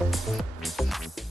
みんな。